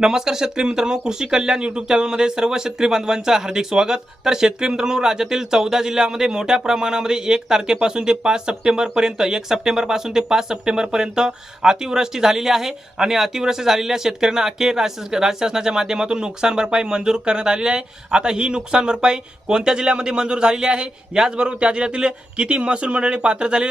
नमस्कार शेतकरी मित्रांनो कृषी कल्याण युट्यूब चॅनलमध्ये सर्व शेतकरी बांधवांचं हार्दिक स्वागत. तर शेतकरी मित्रांनो राज्यातील चौदा जिल्ह्यामध्ये मोठ्या प्रमाणामध्ये एक तारखेपासून ते पाच सप्टेंबरपर्यंत एक सप्टेंबरपासून ते पाच सप्टेंबरपर्यंत अतिवृष्टी झालेली आहे आणि अतिवृष्टी झालेल्या शेतकऱ्यांना अखेर राज्य शासनाच्या माध्यमातून नुकसान भरपाई मंजूर करण्यात आलेली आहे. आता ही नुकसान भरपाई कोणत्या जिल्ह्यामध्ये मंजूर झालेली आहे? याचबरोबर त्या जिल्ह्यातील किती महसूल मंडळी पात्र झालेले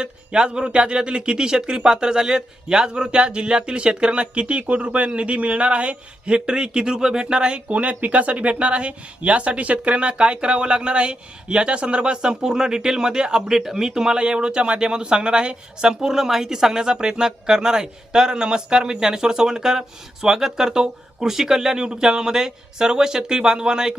आहेत? याचबरोबर त्या जिल्ह्यातील किती शेतकरी पात्र झाले आहेत? याचबरोबर त्या जिल्ह्यातील शेतकऱ्यांना किती कोटी रुपये निधी मिळणार आहे? हेक्टरी किती रुपये भेटणार आहे? कोण्या पिकासाठी भेटणार आहे? यासाठी शेतकऱ्यांना काय करावं लागणार आहे? याच्या संदर्भात संपूर्ण डिटेलमध्ये अपडेट मी तुम्हाला या व्हिडिओच्या माध्यमातून सांगणार आहे. संपूर्ण माहिती सांगण्याचा प्रयत्न करणार आहे. तर नमस्कार मी ज्ञानेश्वर सवंडकर. स्वागत करतो. कृषी कल्याण यूट्यूब चॅनलमध्ये सर्व शेतकरी बांधवांना एक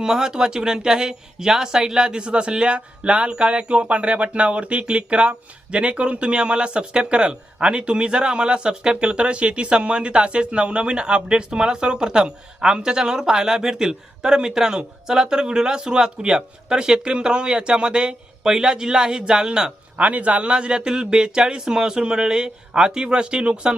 महत्त्वाची विनंती आहे. या साईडला दिसत असलेल्या लाल काळ्या किंवा पांढऱ्या बटनावरती क्लिक करा. जेणेकरून तुम्ही आम्हाला सबस्क्राईब कराल. आणि तुम्ही जर आम्हाला सबस्क्राईब केलं तर शेती संबंधित असेच नवनवीन अपडेट्स तुम्हाला सर्वप्रथम आमच्या चॅनलवर पाहायला भेटतील. तर मित्रांनो चला तर व्हिडिओला सुरुवात करूया. तर शेतकरी मित्रांनो याच्यामध्ये पहिला जिल्हा आहे जालना. आणि जालना जिल्ह्यातील बेचाळीस महसूल मंडळे अतिवृष्टी नुकसान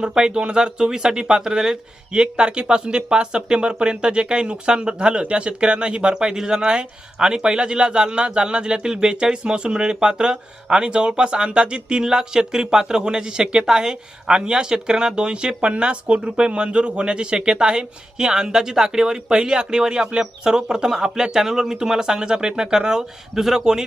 भरपाई दोन हजार चोवीससाठी पात्र झालेत. एक तारखेपासून ते पाच सप्टेंबरपर्यंत जे काही नुकसान झालं त्या शेतकऱ्यांना ही भरपाई दिली जाणार आहे. आणि पहिला जिल्हा जालना जालना जिल्ह्यातील बेचाळीस महसूल मंडळे पात्र आणि जवळपास अंदाजे तीन लाख शेतकरी पात्र होण्याची शक्यता आहे. आणि या शेतकऱ्यांना दोनशे पन्नास कोटी रुपये मंजूर होण्याची शक्यता आहे. ही अंदाजित आकडेवारी पहिली आकडेवारी आपल्या सर्वप्रथम आपल्या चॅनलवर मी तुम्हाला सांगण्याचा प्रयत्न करणार आहोत. दुसरं कोणी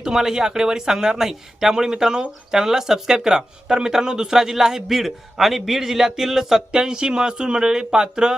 तुम्हाला ही आकडेवारी सांगणार नाही. त्यामुळे मित्रांनो चॅनलला सबस्क्राईब करा. तर मित्रांनो दुसरा जिल्हा आहे बीड. आणि बीड जिल्ह्यातील सत्याऐंशी महसूल मंडळे पात्र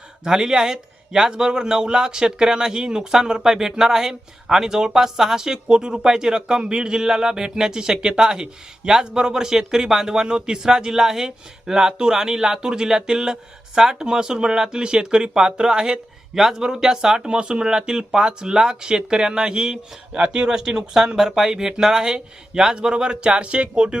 झालेली आहेत. याचबरोबर नऊ लाख शेतकऱ्यांना ही नुकसान भरपाई भेटणार आहे. आणि जवळपास सहाशे कोटी रुपयाची रक्कम बीड जिल्ह्याला भेटण्याची शक्यता आहे. याचबरोबर शेतकरी बांधवांनो तिसरा जिल्हा आहे लातूर. आणि लातूर जिल्ह्यातील साठ महसूल मंडळातील शेतकरी पात्र आहेत. याचबरोबर त्या साठ महसूल मंडळातील पाच लाख शेतकऱ्यांना ही अतिवृष्टी नुकसान भरपाई भेटणार आहे. याचबरोबर चारशे कोटी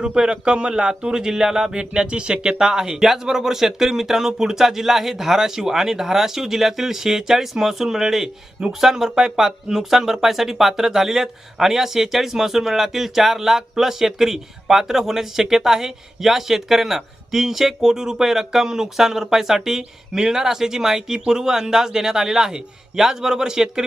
रुपये रक्कम लातूर जिल्ह्याला भेटण्याची शक्यता आहे. याचबरोबर शेतकरी मित्रांनो पुढचा जिल्हा आहे धाराशिव आणि धाराशिव जिल्ह्यातील शेहेचाळीस महसूल मंडळे नुकसान भरपाई पा नुकसान भरपाईसाठी पात्र झालेले आहेत आणि या शेहेचाळीस महसूल मंडळातील चार लाख प्लस शेतकरी पात्र होण्याची शक्यता आहे. या शेतकऱ्यांना तीनशे कोटी रुपये रक्कम नुकसान भरपाईसाठी मिळणार असल्याची माहिती पूर्व अंदाज देण्यात आलेला आहे. याचबरोबर शेतकरी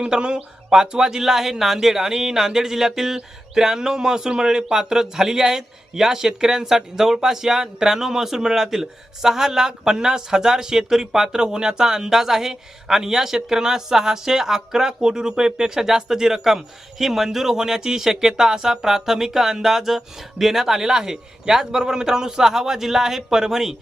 मित्रांनो पाचवा जिल्हा आहे नांदेड आणि नांदेड जिल्ह्यातील त्र्याण्णव महसूल मंडळे पात्र झालेली आहेत. या शेतकऱ्यांसाठी जवळपास या त्र्याण्णव महसूल मंडळातील सहा लाख पन्नास हजार शेतकरी पात्र होण्याचा अंदाज आहे आणि या शेतकऱ्यांना सहाशे अकरा कोटी रुपयेपेक्षा जास्तची रक्कम ही मंजूर होण्याची शक्यता असा प्राथमिक अंदाज देण्यात आलेला आहे. याचबरोबर मित्रांनो सहावा जिल्हा आहे परभणी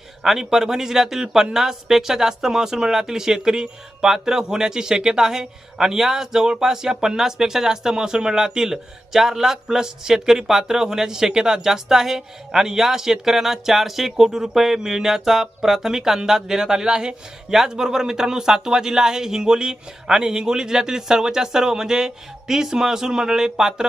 आणि परभणी जिल्ह्यातील पन्नासपेक्षा जास्त महसूल मंडळातील शेतकरी पात्र होण्याची शक्यता आहे. आणि या जवळपास या पन्नासपेक्षा जास्त महसूल मंडळातील चार लाख प्लस शेतकरी पात्र होण्याची शक्यता जास्त आहे आणि या शेतकऱ्यांना चारशे कोटी रुपये मिळण्याचा प्राथमिक अंदाज देण्यात आलेला आहे. याचबरोबर मित्रांनो सातवा जिल्हा आहे हिंगोली आणि हिंगोली जिल्ह्यातील सर्वच्या सर्व म्हणजे तीस महसूल मंडळे पात्र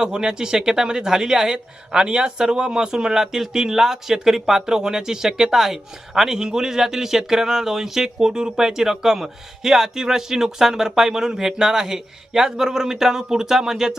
होण्याची शक्यता म्हणजे झालेली आहेत आणि या सर्व महसूल मंडळातील तीन लाख शेतकरी पात्र होण्याची शक्यता आहे. आणि हिंगोली जिल्ह्यातील शेतकऱ्यांना दोनशे कोटी रुपयाची रक्कम ही अतिवृष्टी नुकसान भरपाई म्हणून भेटणार आहे. याचबरोबर मित्रांनो पुढचा म्हणजेच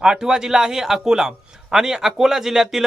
आठवा जिल्हा आहे अकोला. आणि अकोला जिल्ह्यातील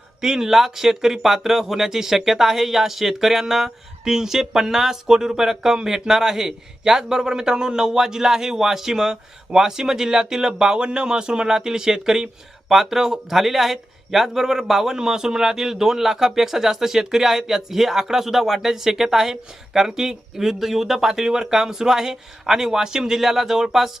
तीन लाख शेतकरी पात्र होण्याची शक्यता आहे. या शेतकऱ्यांना तीनशे पन्नास कोटी रुपये रक्कम भेटणार आहे. याचबरोबर मित्रांनो नववा जिल्हा आहे वाशिम. वाशिम जिल्ह्यातील बावन्न महसूल मंडळातील शेतकरी पात्र झालेले आहेत. याचबरोबर बावन्न महसूल मंडळातील दोन लाखापेक्षा जास्त शेतकरी आहेत. याच हे आकडासुद्धा वाढण्याची शक्यता आहे. कारण की युद्ध युद्ध पातळीवर काम सुरू आहे. आणि वाशिम जिल्ह्याला जवळपास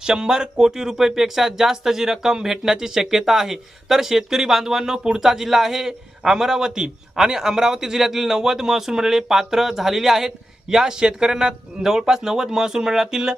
शंभर कोटी रुपयेपेक्षा जास्त जी रक्कम भेटण्याची शक्यता आहे. तर शेतकरी बांधवांनो पुढचा जिल्हा आहे अमरावती. आणि अमरावती जिल्ह्यातील नव्वद महसूल मंडळे पात्र झालेली आहेत. या शेतकऱ्यांना जवळपास नव्वद महसूल मंडळातील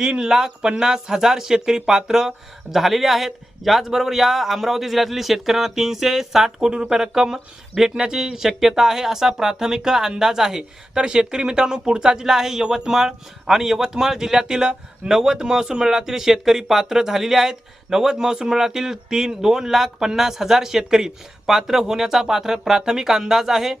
तीन लाख पन्नास हजार शेतकरी पात्र झालेले आहेत. याचबरोबर या अमरावती जिल्ह्यातील शेतकऱ्यांना तीनशे साठ कोटी रुपये रक्कम भेटण्याची शक्यता आहे असा प्राथमिक अंदाज आहे. तर शेतकरी मित्रांनो पुढचा जिल्हा आहे यवतमाळ आणि यवतमाळ जिल्ह्यातील नव्वद महसूल मंडळातील शेतकरी पात्र झालेले आहेत. नव्वद महसूल मंडळातील तीन दोन लाख पन्नास हजार शेतकरी पात्र होण्याचा पात्र प्राथमिक अंदाज आहे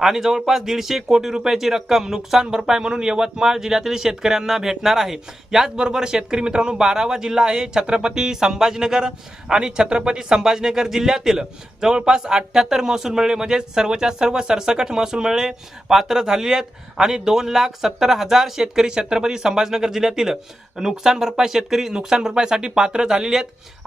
आणि जवळपास दीडशे कोटी रुपयाची रक्कम नुकसान भरपाई म्हणून यवतमाळ जिल्ह्यातील शेतकऱ्यांना भेटणार आहे. याचबरोबर शेतकरी मित्रांनो बारावा जिल्हा आहे छत्रपती संभाजीनगर आणि छत्रपती संभाजीनगर जिल्ह्यातील जवळपास अठ्ठ्याहत्तर महसूल मिळले म्हणजे सर्वच्या सर्व सरसकट महसूल मिळले पात्र झालेले आहेत आणि दोन लाख सत्तर हजार शेतकरी छत्रपती संभाजीनगर जिल्ह्यातील नुकसान भरपाई शेतकरी नुकसान भरपाईसाठी पात्र झालेले आहेत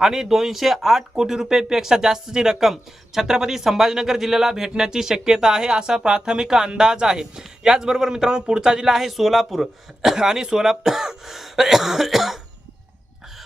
आणि दोनशे आठ कोटी रुपयेपेक्षा जास्तची रक्कम छत्रपती संभाजीनगर जिल्ह्याला भेटण्याची शक्यता आहे असा प्राथमिक अंदाज आहे. याचबरोबर मित्रांनो पुढचा जिल्हा आहे सोलापूर. आणि सोलापूर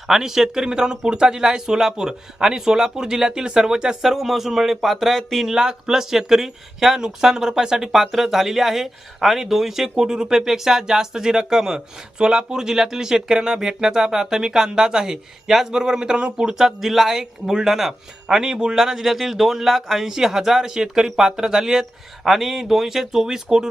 आणि शेतकरी मित्रांनो पुढचा जिल्हा आहे सोलापूर. आणि सोलापूर जिल्ह्यातील सर्वच्या सर्व महसूल मिळणे पात्र आहे. तीन लाख प्लस शेतकरी ह्या नुकसान भरपाईसाठी पात्र झालेले आहे. आणि दोनशे कोटी रुपयेपेक्षा जास्तची रक्कम सोलापूर जिल्ह्यातील शेतकऱ्यांना भेटण्याचा प्राथमिक अंदाज आहे. याचबरोबर मित्रांनो पुढचा जिल्हा आहे बुलढाणा. आणि बुलढाणा जिल्ह्यातील दोन लाख ऐंशी हजार शेतकरी पात्र झाले आहेत. आणि दोनशे चोवीस कोटी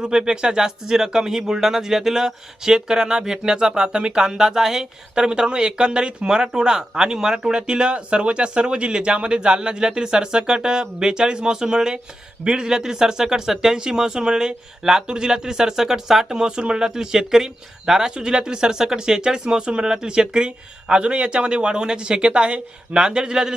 रुपयेपेक्षा जास्तची रक्कम ही बुलढाणा जिल्ह्यातील शेतकऱ्यांना भेटण्याचा प्राथमिक अंदाज आहे. तर मित्रांनो एकंदरीत मराठवाडा आणि मराठवाड्यातील सर्वच्या सर्व जिल्हे ज्यामध्ये जालना जिल्ह्यातील सरसकट बेचाळीस महसूल मिळले बीड जिल्ह्यातील सरसकट सत्याऐंशी महसूल मिळले लातूर जिल्ह्यातील सरसकट साठ महसूल मंडळातील शेतकरी धाराशिव जिल्ह्यातील सरसकट शेहेचाळीस महसूल मंडळातील शेतकरी अजूनही याच्यामध्ये वाढ होण्याची शक्यता आहे. नांदेड जिल्ह्यातील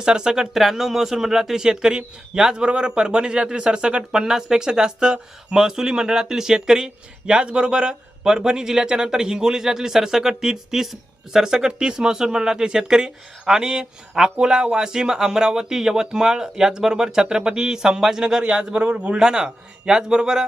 सरसकट त्र्याण्णव महसूल मंडळातील शेतकरी याचबरोबर परभणी जिल्ह्यातील सरसकट पन्नासपेक्षा जास्त महसुली मंडळातील शेतकरी याचबरोबर परभणी जिल्ह्याच्या नंतर हिंगोली जिल्ह्यातील सरसकट तीस तीस सरसकट तीस महसूल मंडळातील शेतकरी. आणि अकोला वाशिम अमरावती यवतमाळ याचबरोबर छत्रपती संभाजीनगर याचबरोबर बुलढाणा याचबरोबर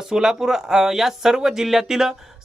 सोलापूर या सर्व जिल्ह्यातील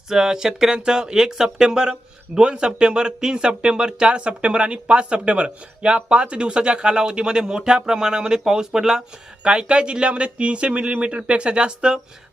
स- शेतकऱ्यांचं एक सप्टेंबर दोन सप्टेंबर तीन सप्टेंबर चार सप्टेंबर आणि पाच सप्टेंबर या पाच दिवसाच्या कालावधीमध्ये मोठ्या प्रमाणामध्ये पाऊस पडला. काही काही जिल्ह्यामध्ये तीनशे मिलीमीटरपेक्षा जास्त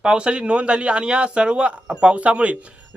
पावसाची नोंद झाली आणि या सर्व पावसामुळे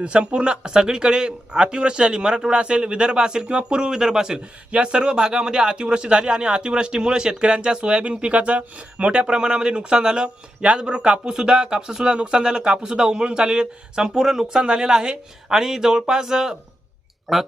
संपूर्ण सगळीकडे अतिवृष्टी झाली. मराठवाडा असेल विदर्भ असेल किंवा पूर्व विदर्भ असेल या सर्व भागामध्ये अतिवृष्टी झाली आणि अतिवृष्टीमुळे शेतकऱ्यांच्या सोयाबीन पिकाचं मोठ्या प्रमाणामध्ये नुकसान झालं. याचबरोबर कापूससुद्धा कापसासुद्धा नुकसान झालं. कापूससुद्धा उमळून चाललेले संपूर्ण नुकसान झालेलं आहे. आणि जवळपास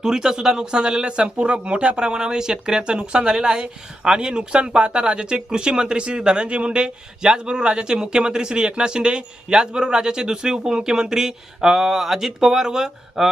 तुरीचं सुद्धा नुकसान झालेलं आहे. संपूर्ण मोठ्या प्रमाणामध्ये शेतकऱ्यांचं नुकसान झालेलं आहे. आणि हे नुकसान पाहता राज्याचे कृषी मंत्री श्री धनंजय मुंडे याचबरोबर राज्याचे मुख्यमंत्री श्री एकनाथ शिंदे याचबरोबर राज्याचे दुसरे उपमुख्यमंत्री अजित पवार व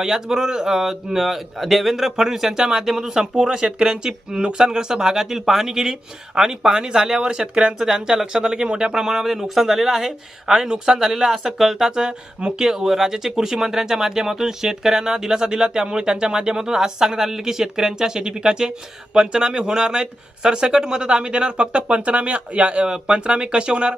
याचबरोबर देवेंद्र फडणवीस यांच्या माध्यमातून संपूर्ण शेतकऱ्यांची नुकसानग्रस्त भागातील पाहणी केली. आणि पाहणी झाल्यावर शेतकऱ्यांचं त्यांच्या लक्षात आलं की मोठ्या प्रमाणामध्ये नुकसान झालेलं आहे. आणि नुकसान झालेलं असं कळताच मुख्य राज्याचे कृषी मंत्र्यांच्या माध्यमातून शेतकऱ्यांना दिलासा दिला. त्यामुळे त्यांच्या माध्यमातून असं सांगण्यात आलेलं की शेतकऱ्यांच्या शेती पिकाचे पंचनामे होणार नाहीत. सरसकट मदत आम्ही देणार. फक्त पंचनामे या पंचनामे कसे होणार?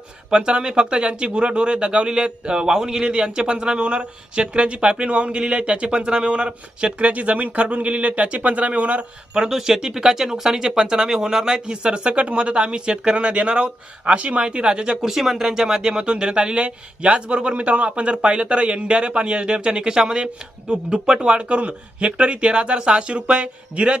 पंचनामे फक्त ज्यांची गुरंढोरे दगावलेली आहेत वाहून गेलेली आहेत, यांचे पंचनामे होणार. शेतकऱ्यांची पाईपलाईन वाहून गेलेली आहे त्याचे पंचनामे होणार. शेतकऱ्याची जमीन खरडून गेलेली आहे त्याचे पंचनामे होणार. परंतु शेती पिकाच्या नुकसानीचे पंचनामे होणार नाहीत. ही सरसकट मदत आम्ही शेतकऱ्यांना देणार आहोत. अशी माहिती राज्याच्या कृषी मंत्र्यांच्या माध्यमातून देण्यात आलेली आहे. याचबरोबर मित्रांनो आपण जर पाहिलं तर एनडीआरएफ आणि एसडीएफच्या निकषामध्ये दु- दुप्पट वाढ करून हेक्टरी तेरा हजार सहाशे रुपये जिरायत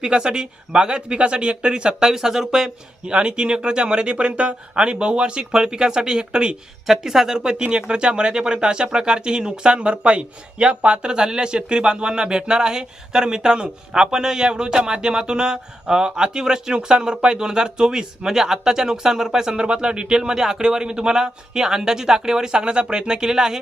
पिकासाठी बागायत पिकासाठी हेक्टरी सत्तावीस हजार रुपये आणि तीन हेक्टरच्या मर्यादेपर्यंत आणि बहुवार्षिक फळपिकांसाठी हेक्टरी छत्तीस हजार रुपये तीन हेक्टरच्या मर्यादेपर्यंत अशा प्रकारची ही नुकसान भरपाई या पात्र झालेल्या शेतकरी बांधवांना भेटणार आहे. तर मित्रांनो आपण या व्हिडिओच्या माध्यमातून अतिवृष्टी नुकसान भरपाई दोन हजार चोवीस म्हणजे आत्ताच्या नुकसान भरपाई संदर्भातला डिटेलमध्ये आकडेवारी मी तुम्हाला ही अंदाजित आकडेवारी सांगण्याचा प्रयत्न केलेला आहे.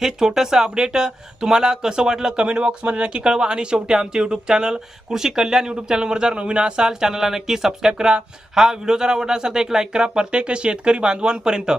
हे छोटंसं अपडेट तुम्हाला कसं वाटलं कमेंट बॉक्समध्ये नक्की कळवा आणि शेवटी आमचे यूट्यूब चॅनल कृषी कल्याण यूट्यूब चॅनलवर जर नवीन असाल चॅनलला नक्की सबस्क्राईब करा. हा व्हिडिओ जर आवडला असेल तर एक लाईक करा. प्रत्येक शेतकरी बांधवांपर्यंत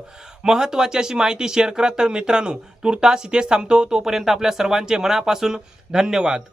महत्त्वाची अशी माहिती शेअर करा. तर मित्रांनो तुर्तास इथेच थांबतो. तोपर्यंत आपल्या सर्वांचे मनापासून धन्यवाद.